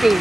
Slusky.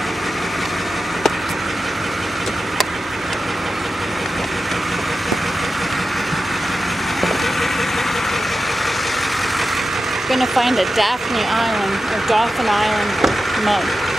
Gonna find a Daphne Island or Dauphin Island mug.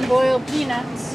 Boiled peanuts.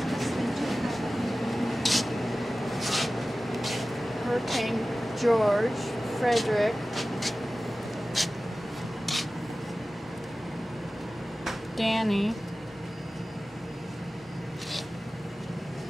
Hurricane Georges, Frederic. Danny.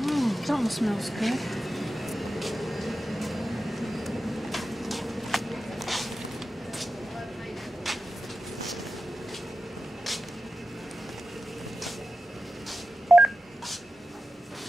Mmm, it almost smells good.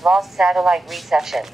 Lost satellite reception.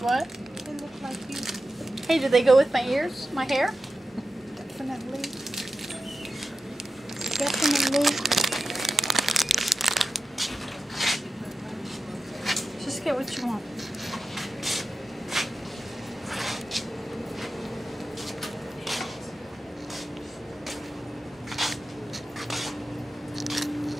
What? They look like you, Hey, do they go with my ears? My hair? definitely. Definitely. Just get what you want.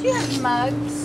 Do you have mugs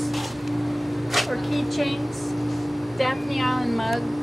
or keychains? Daphne Island mug.